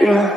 Yeah.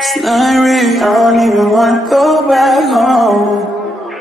It's not real, I don't even wanna go back home.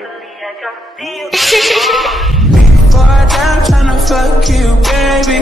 Before I die, I'm tryna fuck you, baby.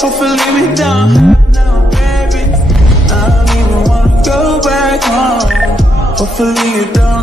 Hopefully we don't have no baby. I don't even wanna go back home. Hopefully you don't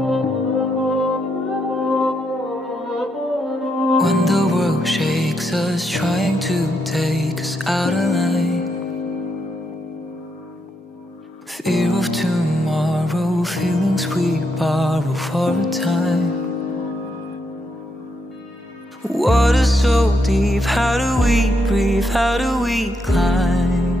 Water so deep, how do we breathe? How do we climb?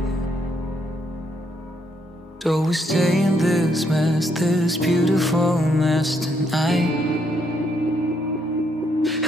So we stay in this mess, this beautiful mess tonight.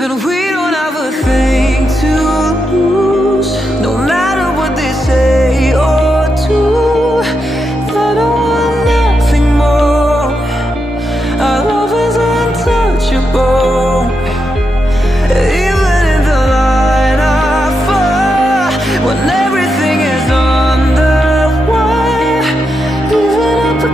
And we don't have a thing to lose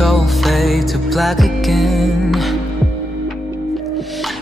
all fade to black again.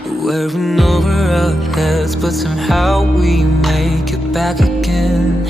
We're in over our heads, but somehow we make it back again.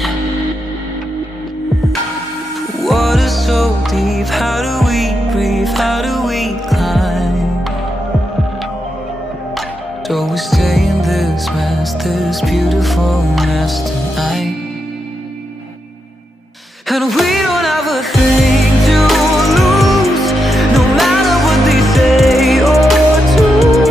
Water so deep, how do we breathe? How do we climb? Don't we stay in this mess, this beautiful mess tonight?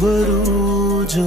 रूबरू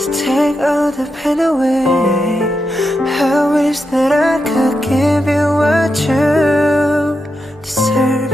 to take all the pain away I wish that I could give you what you deserve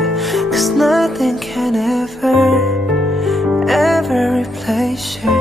Cause nothing can ever, ever replace you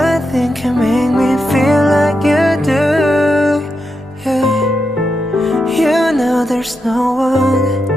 Nothing can make me feel like you do yeah. You know there's no one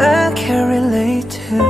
I can relate to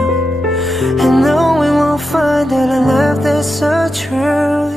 And no one will find that I love that song.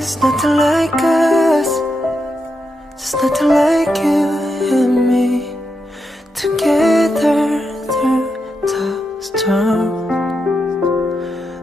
There's nothing like us. There's nothing like you and me. Together through the storm.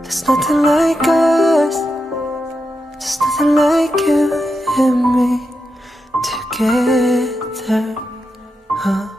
There's nothing like us. There's nothing like you and me. Together huh?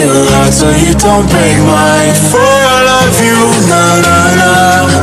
Your heart so you don't break mine For I love you, na na na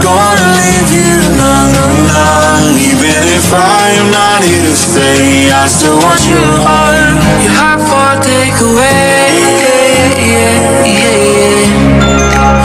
Gonna leave you, na na na Even if I am not here to stay I still want your heart oh. Your heart for takeaway. Yeah, yeah, yeah.